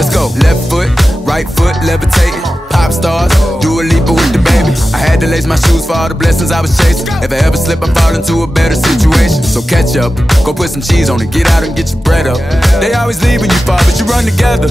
Let's go. Left foot, right foot, levitating. Pop stars, do a leap with the baby. I had to lace my shoes for all the blessings I was chasing. If I ever slip, I fall into a better situation. So catch up, go put some cheese on it, get out and get your bread up. They always leave when you fall, but you run together.